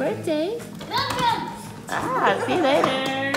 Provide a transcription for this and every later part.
birthday. Welcome! Ah, see you later.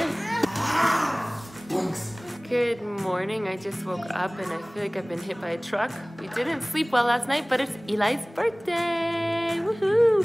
Good morning. I just woke up and I feel like I've been hit by a truck. We didn't sleep well last night, but it's Eli's birthday. Woohoo!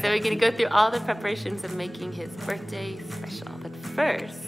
So we're gonna go through all the preparations of making his birthday special. But first,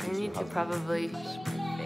I need to probably wash my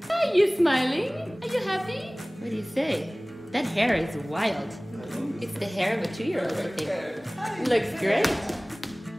face. Are you smiling? Are you happy? What do you say? That hair is wild. It's the hair of a two-year-old, I think. Looks great.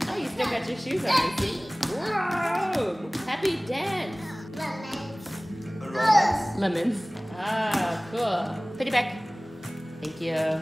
Oh, you still got your shoes on, I see. Whoa! Happy dance! Lemons. Lemons. Ah, cool. Put it back. Thank you.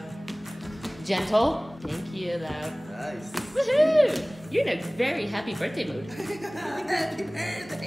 Gentle. Thank you, love. Nice. Woohoo! You're in a very happy birthday mood. Happy birthday.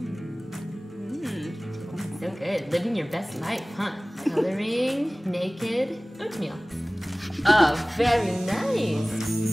Mm, so good. Living your best life, huh? Coloring, naked, oatmeal. Oh, very nice.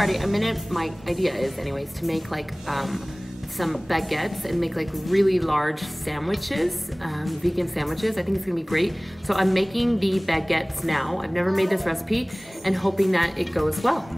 Party, I'm gonna, my idea is anyways, to make like um, some baguettes and make like really large sandwiches, um, vegan sandwiches. I think it's gonna be great. So I'm making the baguettes now. I've never made this recipe and hoping that it goes well.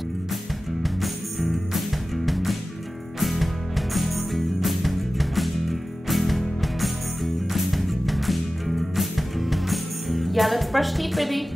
Yeah, let's brush teeth, baby.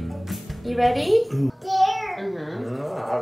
You ready?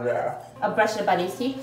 Yeah. I'll brush the bunny. See?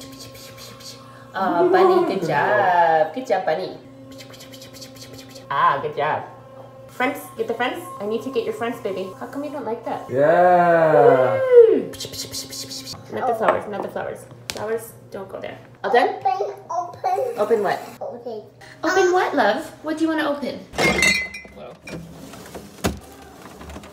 Oh, bunny, good job. Good job, bunny. Ah, good job. Friends, get the friends. I need to get your friends, baby. How come you don't like that? Yeah. Woo! Not the flowers, not the flowers. Flowers, don't go there. All done? Open, open, Open what? open. Open what, love? What do you want to open?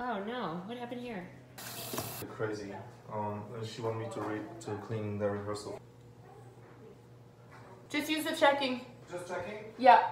Oh no, what happened here? Crazy. Um, she wanted me to read to clean the rehearsal. Just use the checking. Just checking. Yeah.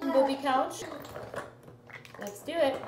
Booby couch. Let's do it.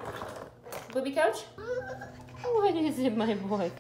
Booby couch? What is it, my boy?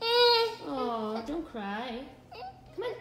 Oh, don't cry. Come on.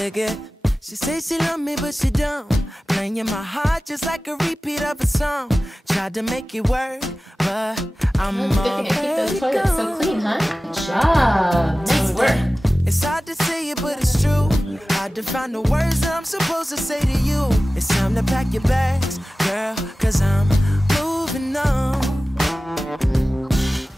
dig it. She say she love me, but she don't. Playing in my heart just like a repeat of a song. Tried to make it work, but I'm Good thing I keep those toilets so clean, huh? Good job. Nice work. It's hard to say it, but it's true. Hard to find the words that I'm supposed to say to you. It's time to pack your bags, girl, cause I'm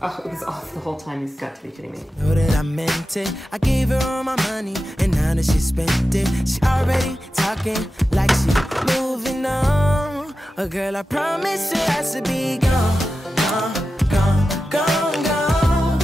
Oh, it was off the whole time. You've got to be kidding me. Know that I meant it. I gave her all my money, and now that she spent it, she already talking like she moving on. Oh, girl, I promise it has to be gone, gone, gone, gone, gone.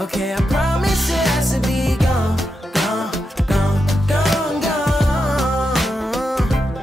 Okay, I promise it has to be gone, gone, gone, gone, gone.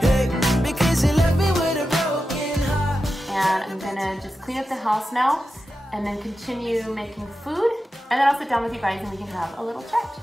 Hey, because you left me with a broken heart. And I'm gonna just clean up the house now and then continue making food. And then I'll sit down with you guys and we can have a little chat.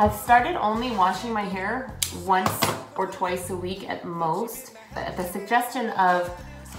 I've started only washing my hair once or twice a week at most. At the suggestion of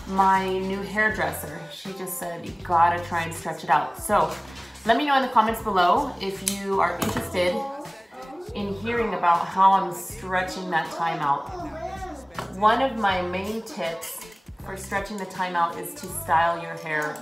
my new hairdresser, she just said, you gotta try and stretch it out. So let me know in the comments below if you are interested in hearing about how I'm stretching that time out. One of my main tips for stretching the time out is to style your hair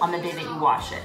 on the day that you wash it.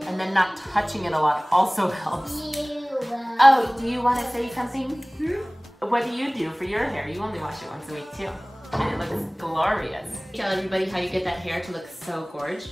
And then not touching it a lot also helps. Oh, do you want to say something? Hmm? What do you do for your hair? You only wash it once a week too. And it looks glorious. Tell everybody how you get that hair to look so gorge.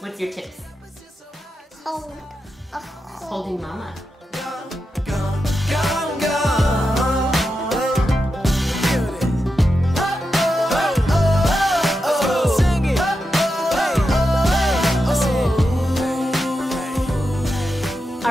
What's your tips? Hold, a Holding mama. Gone, gone. Sing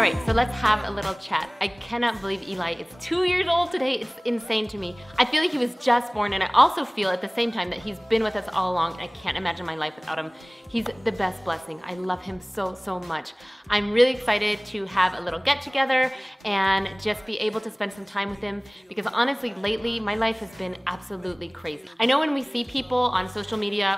right, so let's have a little chat. I cannot believe Eli is two years old today. It's insane to me. I feel like he was just born and I also feel at the same time that he's been with us all along and I can't imagine my life without him. He's the best blessing. I love him so, so much. I'm really excited to have a little get together and just be able to spend some time with him because honestly, lately my life has been absolutely crazy. I know when we see people on social media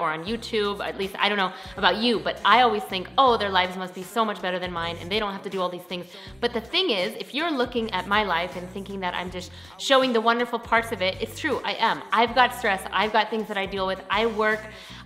or on YouTube, at least I don't know about you, but I always think, oh, their lives must be so much better than mine and they don't have to do all these things. But the thing is, if you're looking at my life and thinking that I'm just showing the wonderful parts of it, it's true, I am. I've got stress, I've got things that I deal with. I work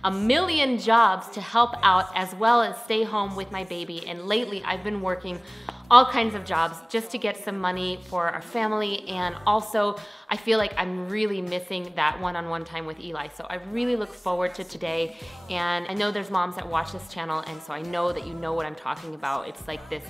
a million jobs to help out as well as stay home with my baby. And lately I've been working all kinds of jobs just to get some money for our family. And also I feel like I'm really missing that one-on-one time with Eli. So I really look forward to today. And I know there's moms that watch this channel. And so I know that you know what I'm talking about. It's like this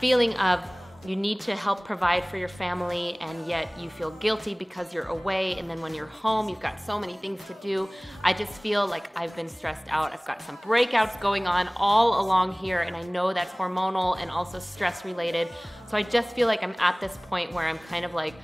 feeling of you need to help provide for your family and yet you feel guilty because you're away and then when you're home you've got so many things to do. I just feel like I've been stressed out. I've got some breakouts going on all along here and I know that's hormonal and also stress related. So I just feel like I'm at this point where I'm kind of like,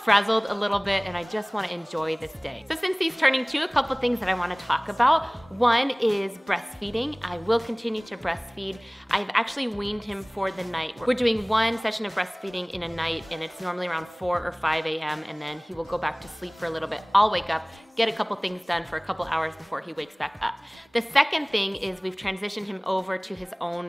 frazzled a little bit and I just wanna enjoy this day. So since he's turning two, a couple things that I wanna talk about. One is breastfeeding. I will continue to breastfeed. I've actually weaned him for the night. We're doing one session of breastfeeding in a night and it's normally around 4 or 5 a.m. and then he will go back to sleep for a little bit. I'll wake up, get a couple things done for a couple hours before he wakes back up. The second thing is we've transitioned him over to his own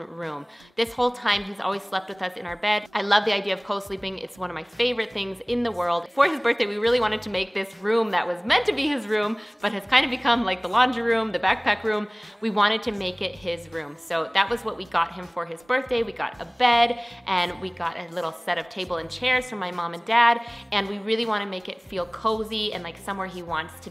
room. This whole time he's always slept with us in our bed. I love the idea of co-sleeping. It's one of my favorite things in the world. For his birthday, we really wanted to make this room that was meant to be his room, but has kind of become like the laundry room, the backpack room. We wanted to make it his room. So that was what we got him for his birthday. We got a bed and we got a little set of table and chairs from my mom and dad. And we really wanna make it feel cozy and like somewhere he wants to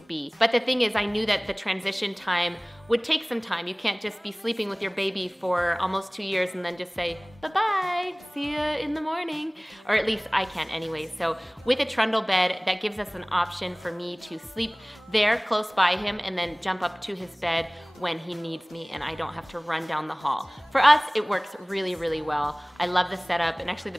be. But the thing is, I knew that the transition time would take some time. You can't just be sleeping with your baby for almost two years and then just say, bye-bye, see you in the morning. Or at least I can't anyway. So with a trundle bed, that gives us an option for me to sleep there close by him and then jump up to his bed when he needs me and I don't have to run down the hall. For us, it works really, really well. I love the setup and actually the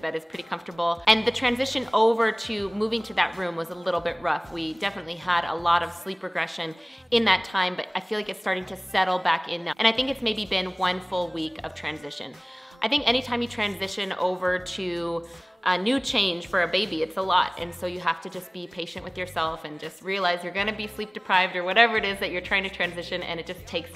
bed is pretty comfortable. And the transition over to moving to that room was a little bit rough. We definitely had a lot of sleep regression in that time, but I feel like it's starting to settle back in now. And I think it's maybe been one full week of transition. I think anytime you transition over to a new change for a baby, it's a lot. And so you have to just be patient with yourself and just realize you're gonna be sleep deprived or whatever it is that you're trying to transition and it just takes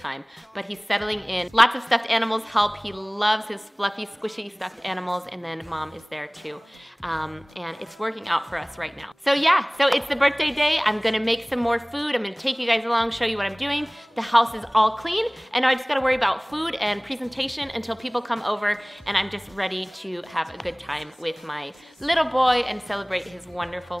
time. But he's settling in. Lots of stuffed animals help. He loves his fluffy, squishy stuffed animals and then mom is there too. Um, and it's working out for us right now. So yeah, so it's the birthday day. I'm gonna make some more food. I'm gonna take you guys along, show you what I'm doing. The house is all clean and now I just gotta worry about food and presentation until people come over and I'm just ready to have a good time with my my little boy and celebrate his wonderful,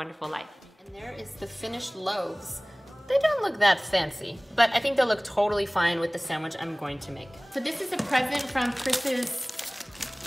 wonderful life. And there is the finished loaves. They don't look that fancy, but I think they'll look totally fine with the sandwich I'm going to make. So this is a present from Chris's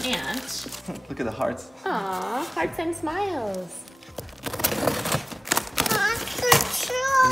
aunt. Look at the hearts. Aw, hearts and smiles.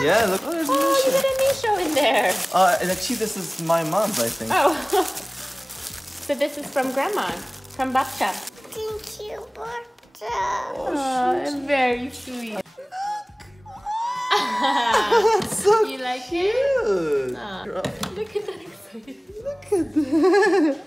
Yeah, look. Oh, there's oh, you got a Misho in there. Uh, and actually, this is my mom's, I think. Oh. so this is from Grandma, from Babcia. Oh, very sweet. That's so you like cute. it? Oh, look at that. Look at that.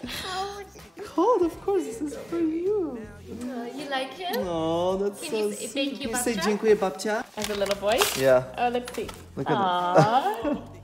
Cold, of course. This is for you. Oh, you like it? Oh, that's Can so you sweet. thank you, you say babcia? dziękuję, babcia? As a little boy? Yeah. Oh, let's see. Look at Aww.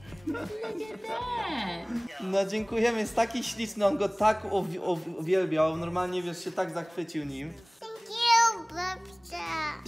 No dziękujemy, jest taki śliczny, on go tak uwi- uwi- uwielbiał, normalnie wiesz, się tak zachwycił nim. Thank you, Berta.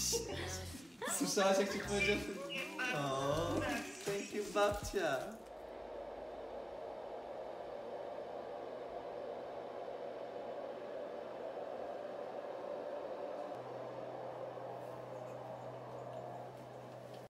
Słyszałaś jak ci powiedział? O, oh, thank you babcia.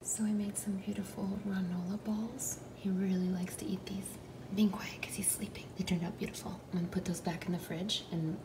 So I made some beautiful granola balls. He really likes to eat these. I'm being quiet because he's sleeping. They turned out beautiful. I'm gonna put those back in the fridge and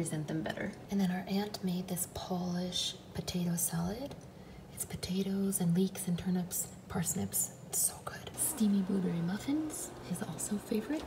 present them better. And then our aunt made this Polish potato salad. It's potatoes and leeks and turnips, parsnips. It's so good. Steamy blueberry muffins, is also favorite.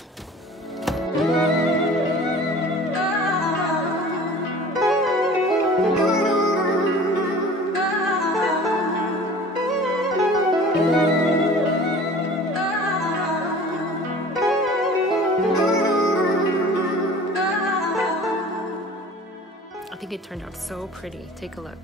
Turned out so pretty. Take a look.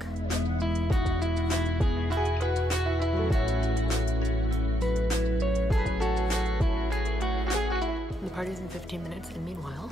The party's in 15 minutes, and meanwhile,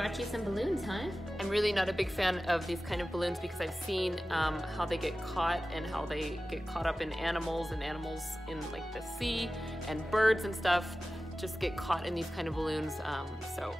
brought you some balloons, huh? I'm really not a big fan of these kind of balloons because I've seen um, how they get caught and how they get caught up in animals and animals in like the sea and birds and stuff just get caught in these kind of balloons. Um, so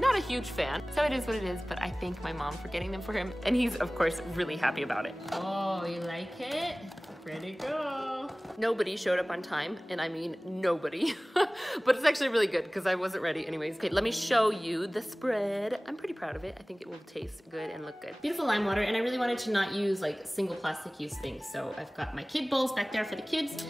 not a huge fan. So it is what it is, but I thank my mom for getting them for him. And he's, of course, really happy about it. Oh, you like it? Ready go. Nobody showed up on time, and I mean nobody. but it's actually really good because I wasn't ready anyways. Okay, let me show you the spread. I'm pretty proud of it. I think it will taste good and look good. Beautiful lime water, and I really wanted to not use like single plastic use things. So I've got my kid bowls back there for the kids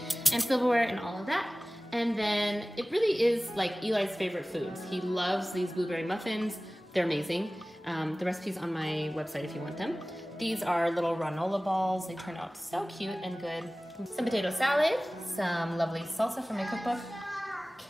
and silverware and all of that. And then it really is like Eli's favorite foods. He loves these blueberry muffins. They're amazing. Um, the recipe's on my website if you want them. These are little granola balls. They turn out so cute and good. Some potato salad, some lovely salsa from my cookbook,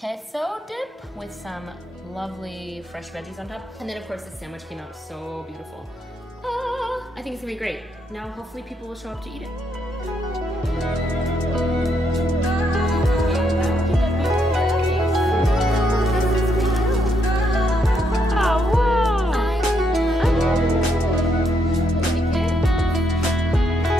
queso dip with some lovely fresh veggies on top. And then of course the sandwich came out so beautiful. Ah, I think it's gonna be great. Now hopefully people will show up to eat it.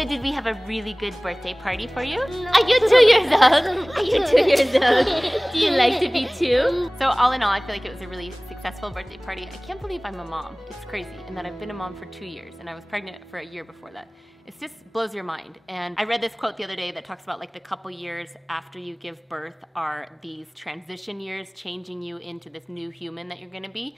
So did we have a really good birthday party for you? Are you two years old? Are you two years old? Do you like to be two? So all in all, I feel like it was a really successful birthday party. I can't believe I'm a mom. It's crazy. And that I've been a mom for two years and I was pregnant for a year before that. It just blows your mind. And I read this quote the other day that talks about like the couple years after you give birth are these transition years changing you into this new human that you're gonna be.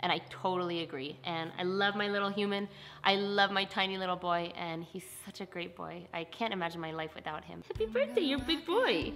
And I totally agree. And I love my little human. I love my tiny little boy and he's such a great boy. I can't imagine my life without him. Happy birthday, you're a big boy.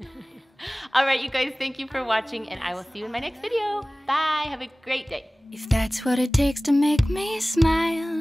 All right, you guys, thank you for watching and I will see you in my next video. Bye, have a great day. If that's what it takes to make me smile, I'm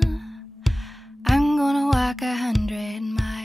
gonna walk a hundred miles.